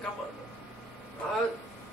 команда. А,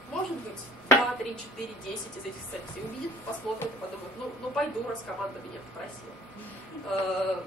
может быть, 2, 3, 4, 10 из этих сетей увидит, посмотрит и подумает, ну, ну пойду, раз команда меня попросила. А,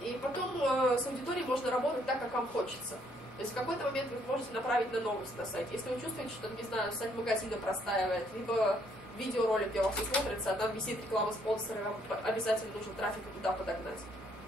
и потом э, с аудиторией можно работать так, как вам хочется. То есть в какой-то момент вы можете направить на новость на сайт. Если вы чувствуете, что, не знаю, сайт магазина простаивает, либо видеоролики у вас не смотрятся, а там висит реклама спонсора, вам обязательно нужно трафик туда подогнать.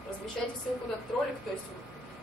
Размещайте ссылку на этот ролик, то есть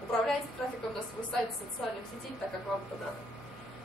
управляйте трафиком на свой сайт социальных сетей так, как вам это надо.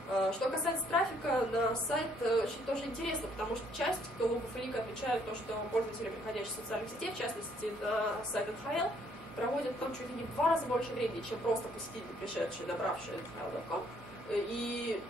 А, что касается трафика на сайт, э, очень тоже интересно, потому что часть клубов лик отвечают то, что пользователи, приходящие в социальных сетей, в частности на сайт NHL, проводят там чуть ли не в два раза больше времени, чем просто посетители, пришедшие, набравшие NHL.com, и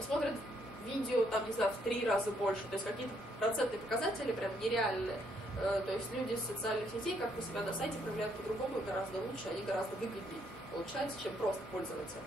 смотрят видео, там, не знаю, в три раза больше, то есть какие-то процентные показатели прям нереальные. Э, то есть люди из социальных сетей как-то себя на сайте проявляют по-другому, гораздо лучше, они гораздо выгоднее получаются, чем просто пользоваться.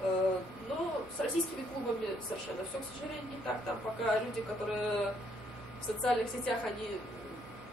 Э, но с российскими клубами совершенно все, к сожалению, не так. Там пока люди, которые в социальных сетях, они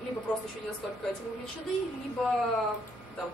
либо просто еще не настолько этим увлечены, либо там,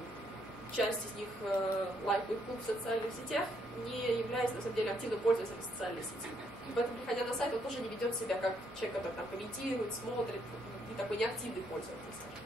часть из них э, лайкают клуб в социальных сетях, не являясь на самом деле активным пользователем социальной сети. И поэтому, приходя на сайт, он тоже не ведет себя как человек, который там комментирует, смотрит, не такой неактивный пользователь, скажем.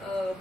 Э,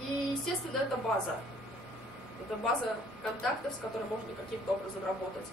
и, естественно, это база. Это база контактов, с которой можно каким-то образом работать.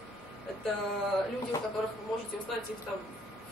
Это люди, у которых вы можете узнать их там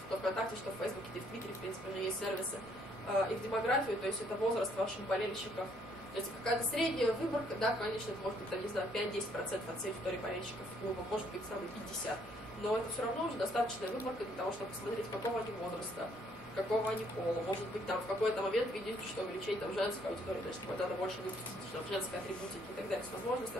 что ВКонтакте, что в Фейсбуке, и в Твиттере, в принципе, уже есть сервисы, э, их демографию, то есть это возраст ваших болельщиков. То есть какая-то средняя выборка, да, конечно, это может быть, там, не знаю, 5-10% от всей истории болельщиков клуба, может быть, самый 50%. Но это все равно уже достаточная выборка для того, чтобы посмотреть, какого они возраста, какого они пола. Может быть, там в какой-то момент видите, что увеличение там женской аудитории, значит, вот надо больше выпустить что женской атрибутики и так далее. С возможностью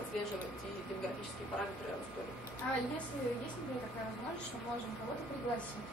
отслеживать и демографические параметры аудитории. А если есть, например, такая возможность, что можем кого-то пригласить?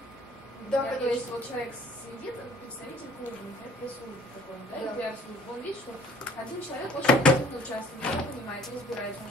Да, конечно. То есть вот человек сидит, представитель клуба, например, присутствует такой, да, Да. например, службы. он видит, что один человек очень активно участвует, не понимает, он же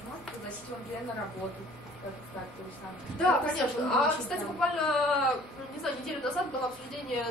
может пригласить его, например, на работу. Как, так, то есть, там, Да, конечно. А, кстати, там. буквально, ну, не знаю, неделю назад было обсуждение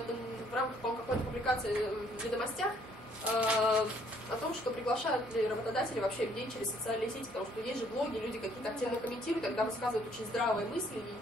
в рамках, какой-то публикации в ведомостях э, о том, что приглашают ли работодатели вообще людей через социальные сети, потому что есть же блоги, люди какие-то активно комментируют, тогда высказывают очень здравые мысли и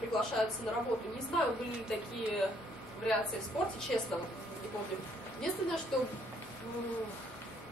приглашаются на работу. Не знаю, были ли такие вариации в спорте, честно, не помню. Единственное, что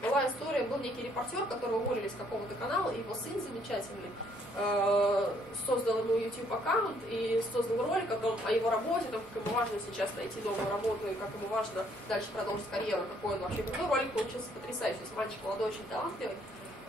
была история, был некий репортер, которого уволили с какого-то канала, и его сын замечательный э, создал ему YouTube аккаунт и создал ролик о том, о его работе, о том, как ему важно сейчас найти новую работу и как ему важно дальше продолжить карьеру, какой он вообще крутой. Ролик получился потрясающий, мальчик молодой, очень талантливый.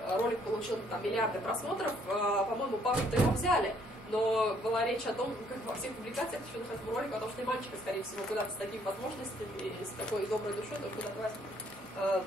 Э, Ролик получил там миллиарды просмотров, э, по-моему, пару-то его взяли. Но была речь о том, как во всех публикациях еще находится ролик о том, что и мальчика, скорее всего, куда-то с такими возможностями с такой доброй душой тоже куда-то возьмут. Э,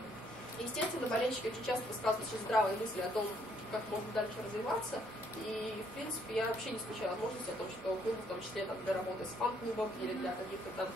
Естественно, болельщики очень часто высказывают очень здравые мысли о том, как можно дальше развиваться. И, в принципе, я вообще не исключаю возможности о том, что клуб, в том числе там, для работы с фан-клубом или для каких-то там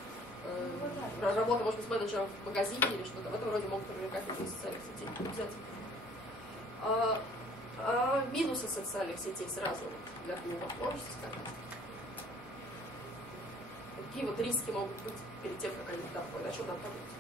э, работы, может быть, с менеджером в магазине или что-то в этом роде могут привлекать людей из социальных сетей. Обязательно. А, а минусы социальных сетей сразу для клуба можете сказать? Какие вот риски могут быть перед тем, как они? О чем нам подумать?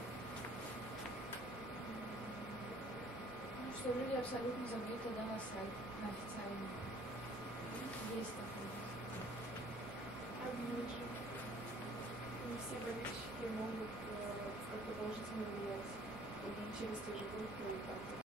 Ну, что люди абсолютно забьют туда на сайт, на официальный. Есть такое. Не все болельщики могут э, как-то положительно влиять через те же группы и как-то